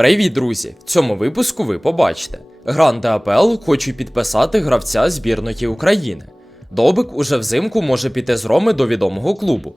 Привіт, друзі! В цьому випуску ви побачите. Гранди АПЛ хочуть підписати гравця збірної України. Добик уже взимку може піти з Роми до відомого клубу.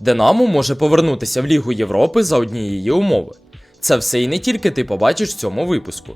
Динамо може повернутися в Лігу Європи за однієї умови. Це все і не тільки ти побачиш в цьому випуску.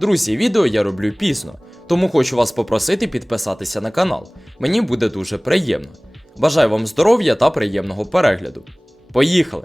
Друзі, відео я роблю пізно, тому хочу вас попросити підписатися на канал. Мені буде дуже приємно. Бажаю вам здоров'я та приємного перегляду. Поїхали!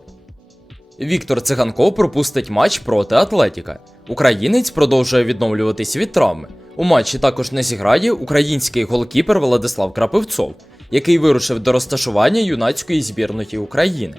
Віктор Циганков пропустить матч проти Атлетіка. Українець продовжує відновлюватись від травми. У матчі також не зіграє український голкіпер Владислав Крапивцов, який вирушив до розташування юнацької збірної України.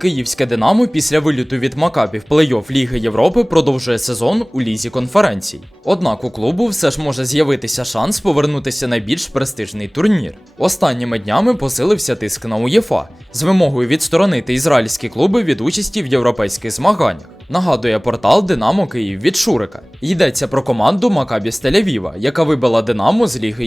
Київське Динамо після виліту від Макабі в плей-офф Ліги Європи продовжує сезон у лізі конференцій. Однак у клубу все ж може з'явитися шанс повернутися на більш престижний турнір. Останніми днями посилився тиск на УЄФА з вимогою відсторонити ізраїльські клуби від участі в європейських змаганнях. Нагадує портал Динамо Київ від Шурика. Йдеться про команду Макабі з Тель-Авіва, яка вибила Динамо з Ліги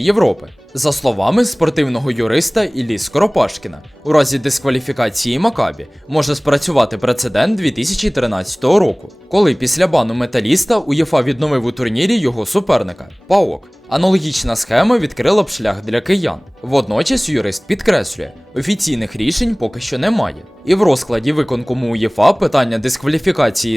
Європи. За словами спортивного юриста Іллі Скоропашкіна, у разі дискваліфікації Макабі може спрацювати прецедент 2013 року, коли після бану металіста УЄФА відновив у турнірі його суперника ПАОК. Аналогічна схема відкрила б шлях для киян. Водночас юрист підкреслює, офіційних рішень поки що немає. І в розкладі виконкому УЄФА питання дискваліфікації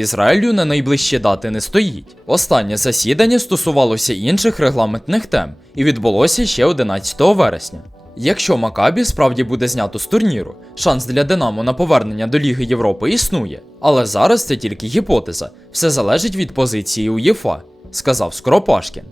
Ізраїлю на найближчі дати не стоїть. Останнє засідання стосувалося інших регламентних тем і відбулося ще 11 вересня. Якщо Макабі справді буде знято з турніру, шанс для Динамо на повернення до Ліги Європи існує. Але зараз це тільки гіпотеза, все залежить від позиції УЄФА, сказав Скоропашкін.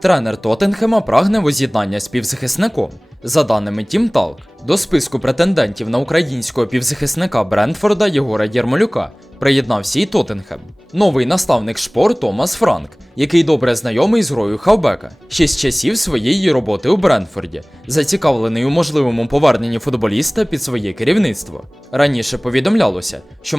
Тренер Тоттенхема прагне воз'єднання з півзахисником. За даними Team Talk, до списку претендентів на українського півзахисника Брентфорда Єгора Єрмолюка приєднався і Тоттенхем. Новий наставник шпор Томас Франк, який добре знайомий з грою Хавбека, ще з часів своєї роботи у Брентфорді, зацікавлений у можливому поверненні футболіста під своє керівництво. Раніше повідомлялося, що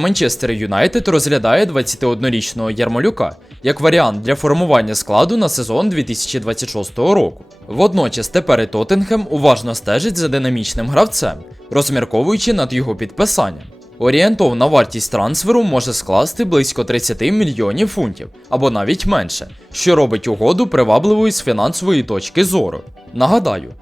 Манчестер Юнайтед розглядає 21-річного Ярмолюка як варіант для формування складу на сезон 2026 року. Водночас тепер і Тоттенхем уважно стежить за динамічним гравцем, розмірковуючи над його підписанням. Орієнтовна вартість трансферу може скласти близько 30 мільйонів фунтів або навіть менше, що робить угоду привабливою з фінансової точки зору. Нагадаю,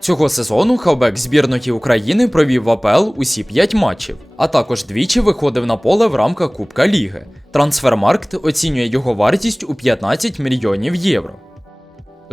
цього сезону хавбек збірної України провів в АПЛ усі 5 матчів, а також двічі виходив на поле в рамках Кубка Ліги. Трансфермаркт оцінює його вартість у 15 мільйонів євро.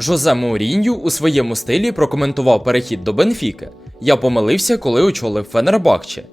Жозе Маурінью у своєму стилі прокоментував перехід до Бенфіки. Я помилився, коли очолив Фенербахче.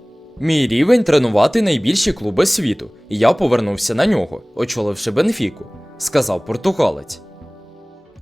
Мій рівень тренувати найбільші клуби світу, і я повернувся на нього, очоливши Бенфіку, сказав португалець.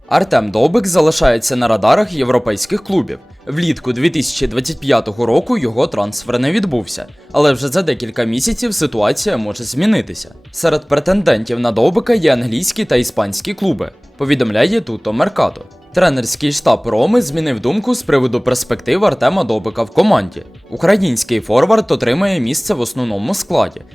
Артем Довбик залишається на радарах європейських клубів. Влітку 2025 року його трансфер не відбувся, але вже за декілька місяців ситуація може змінитися. Серед претендентів на Довбика є англійські та іспанські клуби, повідомляє Туто Меркато. Тренерський штаб Роми змінив думку з приводу перспектив Артема Добика в команді. Український форвард отримає місце в основному складі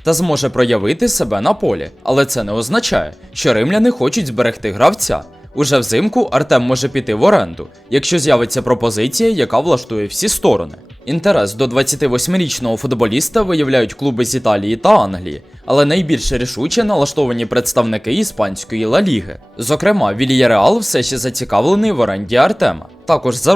та зможе проявити себе на полі, але це не означає, що римляни хочуть зберегти гравця. Уже взимку Артем може піти в оренду, якщо з'явиться пропозиція, яка влаштує всі сторони. Інтерес до 28-річного футболіста виявляють клуби з Італії та Англії, але найбільш рішуче налаштовані представники іспанської Ла Ліги. Зокрема, Вільяреал все ще зацікавлений в оренді Артема. Також за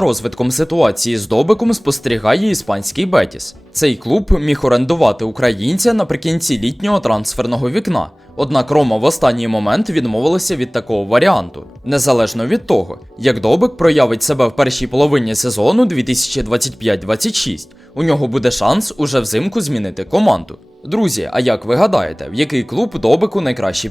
розвитком ситуації з Добиком спостерігає іспанський Бетіс. Цей клуб міг орендувати українця наприкінці літнього трансферного вікна. Однак Рома в останній момент відмовилася від такого варіанту. Незалежно від того, як Добик проявить себе в першій половині сезону 2025-26, у нього буде шанс уже взимку змінити команду. Друзі, а як ви гадаєте, в який клуб Добику найкраще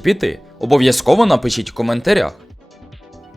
піти? Обов'язково напишіть в коментарях.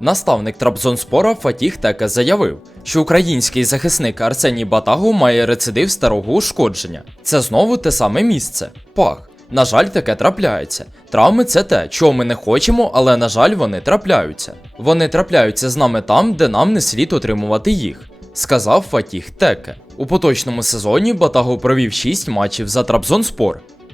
Наставник Трабзонспора Фатіх Теке заявив, що український захисник Арсеній Батагу має рецидив старого ушкодження. Це знову те саме місце пах. На жаль, таке трапляється. Травми це те, чого ми не хочемо, але на жаль, вони трапляються. Вони трапляються з нами там, де нам не слід отримувати їх, сказав Фатіх Теке. У поточному сезоні Батагу провів 6 матчів за Трабзонспор.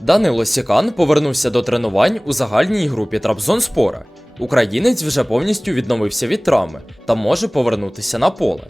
Данило Сікан повернувся до тренувань у загальній групі Трабзонспора. Українець вже повністю відновився від травми та може повернутися на поле.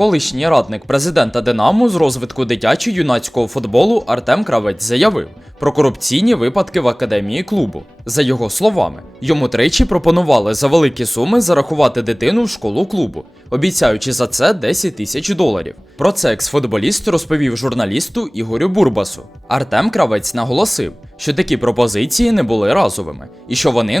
Колишній радник президента Динамо з розвитку дитячо-юнацького футболу Артем Кравець заявив про корупційні випадки в академії клубу. За його словами, йому тричі пропонували за великі суми зарахувати дитину в школу клубу, обіцяючи за це 10 тисяч доларів. Про це екс-футболіст розповів журналісту Ігорю Бурбасу. Артем Кравець наголосив, що такі пропозиції не були разовими і що вони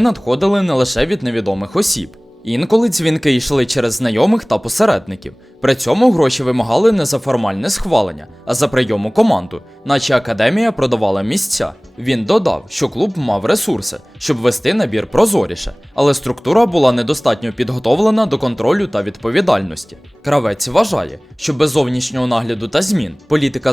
надходили не лише від невідомих осіб. Інколи дзвінки йшли через знайомих та посередників. При цьому гроші вимагали не за формальне схвалення, а за прийому команду, наче академія продавала місця. Він додав, що клуб мав ресурси, щоб вести набір прозоріше, але структура була недостатньо підготовлена до контролю та відповідальності. Кравець вважає, що без зовнішнього нагляду та змін політика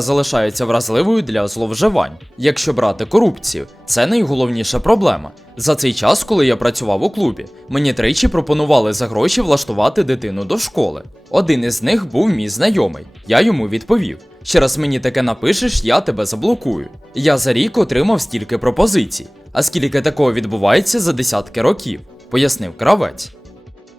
залишається вразливою для зловживань. Якщо брати корупцію, це найголовніша проблема. За цей час, коли я працював у клубі, мені тричі пропонували за гроші влаштувати дитину до школи. Один із них був мій знайомий. Я йому відповів: ще раз мені таке напишеш, я тебе заблокую. Я за рік отримав стільки пропозицій, а скільки такого відбувається за десятки років, пояснив кравець.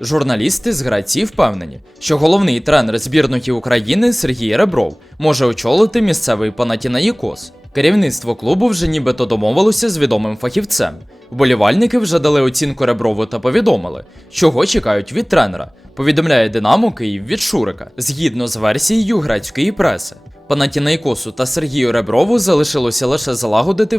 Журналісти з Грації впевнені, що головний тренер збірної України Сергій Ребров може очолити місцевий Панатінаїкос. Керівництво клубу вже нібито домовилося з відомим фахівцем. Вболівальники вже дали оцінку Реброву та повідомили, чого чекають від тренера. Повідомляє Динамо Київ від Шурика, згідно з версією грецької преси. Панатінаїкосу та Сергію Реброву залишилося лише залагодити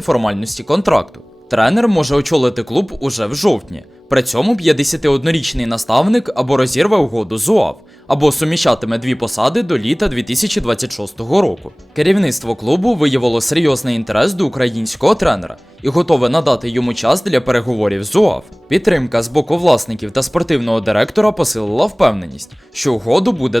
формальності контракту. Тренер може очолити клуб уже в жовтні. При цьому 51-річний наставник або розірве угоду з УАВ, або суміщатиме дві посади до літа 2026 року. Керівництво клубу виявило серйозний інтерес до українського тренера і готове надати йому час для переговорів з УАВ. Підтримка з боку власників та спортивного директора посилила впевненість, що угоду буде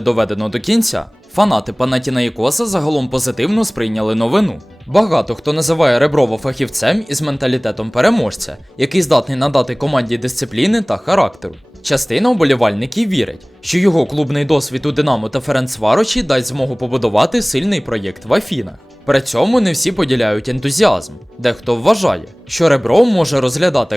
доведено до кінця. Фанати Панатінаїкоса загалом позитивно сприйняли новину. Багато хто називає Реброва фахівцем із менталітетом переможця, який здатний надати команді дисципліни та характеру. Частина вболівальників вірить, що його клубний досвід у Динамо та Ференцварочі дасть змогу побудувати сильний проєкт в Афінах. При цьому не всі поділяють ентузіазм. Дехто вважає, що Ребров може розглядати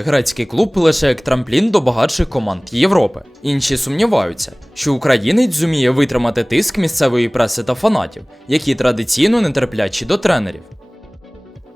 грецький клуб лише як трамплін до багатших команд Європи. Інші сумніваються, що українець зуміє витримати тиск місцевої преси та фанатів, які традиційно нетерплячі до тренерів.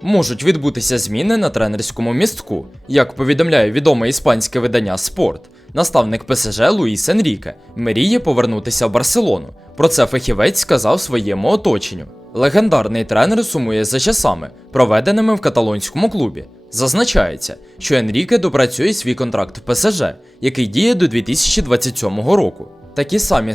Можуть відбутися зміни на тренерському містку, як повідомляє відоме іспанське видання Спорт. Наставник ПСЖ Луїс Енріке мріє повернутися в Барселону. Про це фахівець сказав своєму оточенню. Легендарний тренер сумує за часами, проведеними в каталонському клубі. Зазначається, що Енріке допрацює свій контракт в ПСЖ, який діє до 2027 року. Такі самі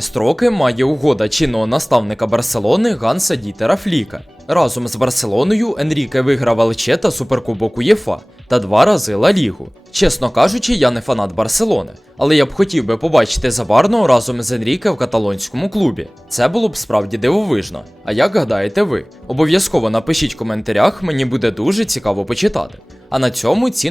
строки має угода чинного наставника Барселони Ганса Дітера Фліка. Разом з Барселоною Енріке виграв ЛЧ та Суперкубок УЄФА та два рази Ла Лігу. Чесно кажучи, я не фанат Барселони, але я б хотів би побачити Заварного разом з Енріке в каталонському клубі. Це було б справді дивовижно. А як гадаєте ви? Обов'язково напишіть в коментарях, мені буде дуже цікаво почитати. А на цьому ці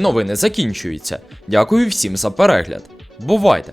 новини закінчуються. Дякую всім за перегляд. Бувайте!